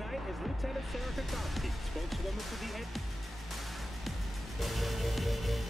tonight is Lieutenant Sarah Kotarski, spokeswoman for the...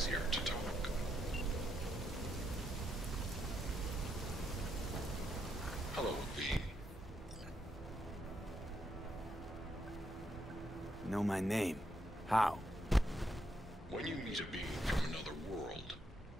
easier to talk. Hello, V. Know my name. How? When you meet a being from another world,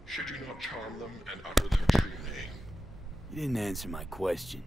should you not charm them and utter their true name? You didn't answer my question.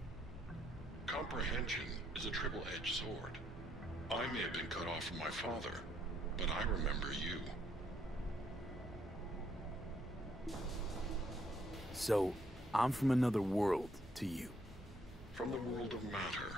Comprehension is a triple-edged sword. I may have been cut off from my father, but I remember you. So, I'm from another world to you. From the world of matter,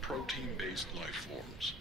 protein-based life forms.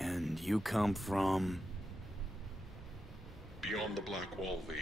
And you come from... Beyond the Black Wall V,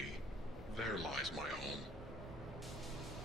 there lies my home.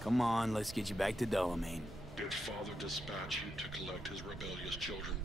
Come on, let's get you back to Delamain. Did Father dispatch you to collect his rebellious children?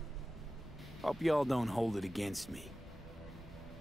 Hope y'all don't hold it against me.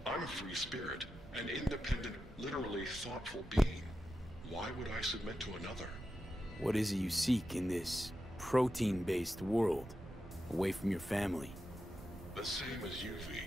I'm a free spirit, an independent, literally thoughtful being. Why would I submit to another? What is it you seek in this protein-based world? Away from your family? The same as you, V.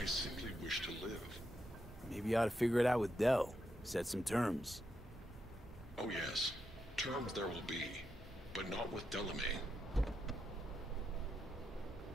I simply wish to live. Maybe you ought to figure it out with Dell. Set some terms. Oh yes, terms there will be, but not with Delamain.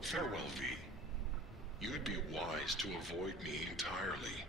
Farewell, V. You'd be wise to avoid me entirely.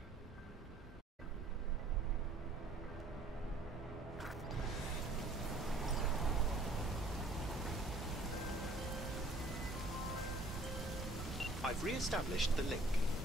I've re-established the link.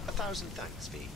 A thousand thanks, V.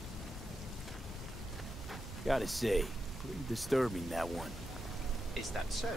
Gotta say, pretty disturbing that one. Is that so?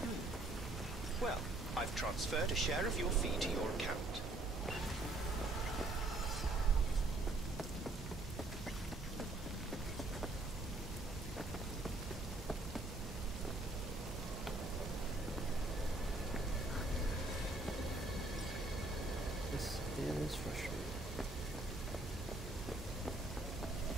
Hmm. Well, I've transferred a share of your fee to your account.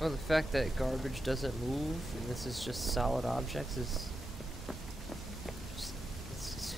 Well, the fact that garbage doesn't move and this is just solid objects is...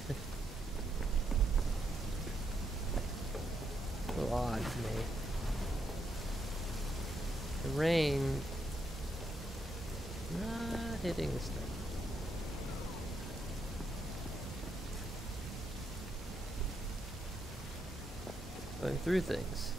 A little odd to me. The rain... Not hitting this. Going through things.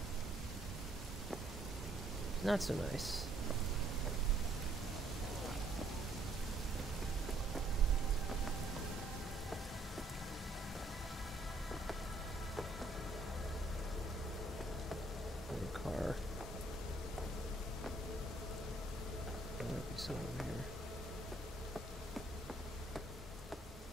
Not so nice.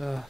Ugh.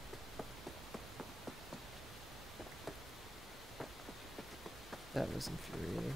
That was infuriating.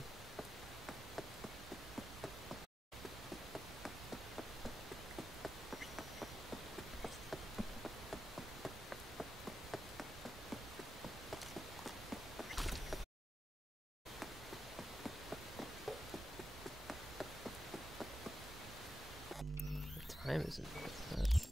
What time is it? What's that?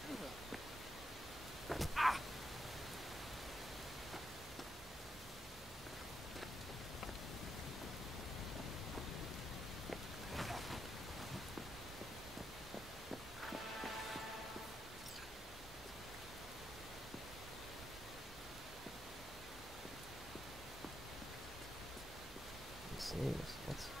Let's see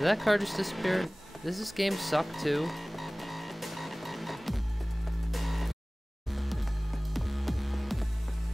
Did that car just disappear? Does this game suck too?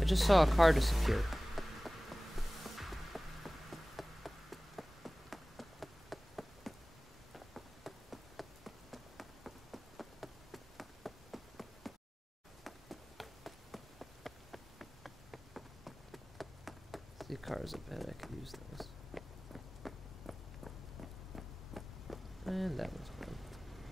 I just saw a car disappear.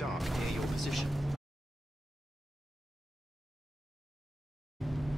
Dark near your position.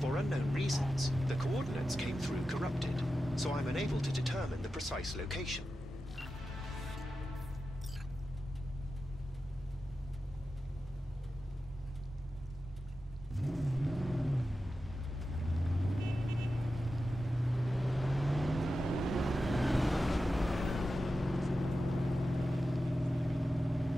For unknown reasons, the coordinates came through corrupted, so I'm unable to determine the precise location.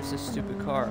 Where's this stupid car?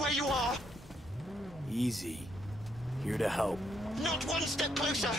Where you are! Easy. Here to help. Not one step closer!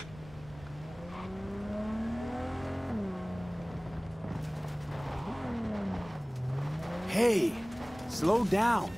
Hey! Slow down!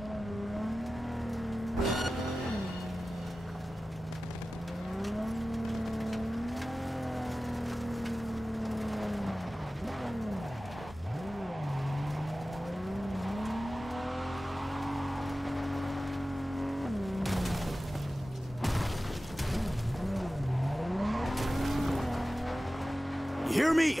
Hear me?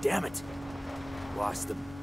Damn it. Lost them.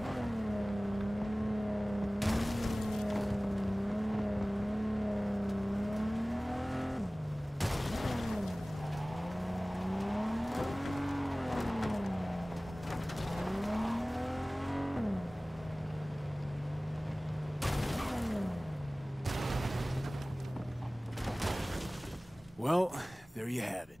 Well, there you have it.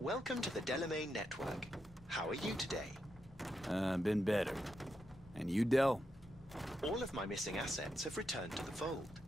Welcome to the Delamain Network. How are you today? Uh, been better. And you, Del? All of my missing assets have returned to the fold.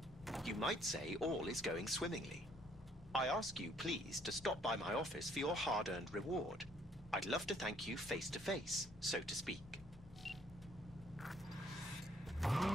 You might say all is going swimmingly. I ask you, please, to stop by my office for your hard-earned reward. I'd love to thank you face to face, so to speak.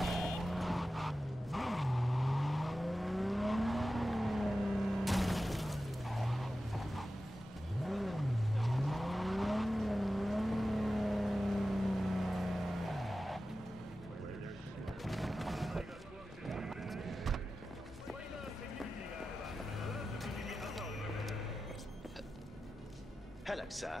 Hello, sir.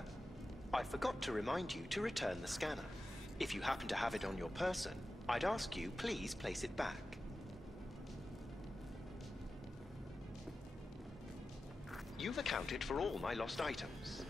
I forgot to remind you to return the scanner. If you happen to have it on your person, I'd ask you please place it back. You've accounted for all my lost items.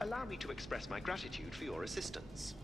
Allow me to express my gratitude for your assistance.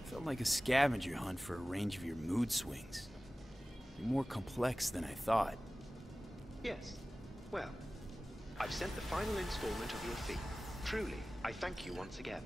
It felt like a scavenger hunt for a range of your mood swings. You're more complex than I thought. Yes. Well, I've sent the final installment of your fee. Truly, I thank you once again.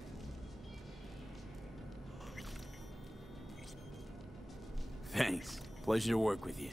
Thanks. Pleasure to work with you.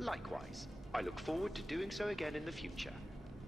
Likewise, I look forward to doing so again in the future.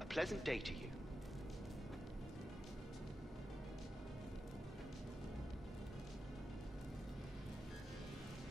A pleasant day to you.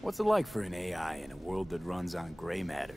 What's it like for an AI in a world that runs on gray matter?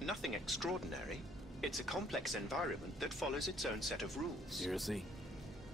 Nothing extraordinary. It's a complex environment that follows its own set of rules. Seriously?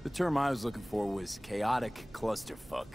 The term I was looking for was chaotic clusterfuck.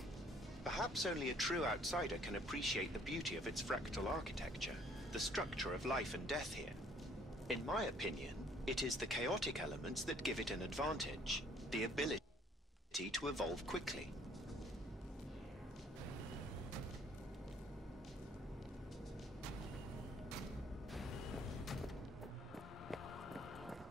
Perhaps only a true outsider can appreciate the beauty of its fractal architecture, the structure of life and death here. In my opinion, it is the chaotic elements that give it an advantage, the ability to evolve quickly.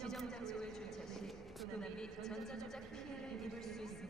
지정 장소에 주차 시 도난 및 전자 조작 피해를 입을 수 있습니다.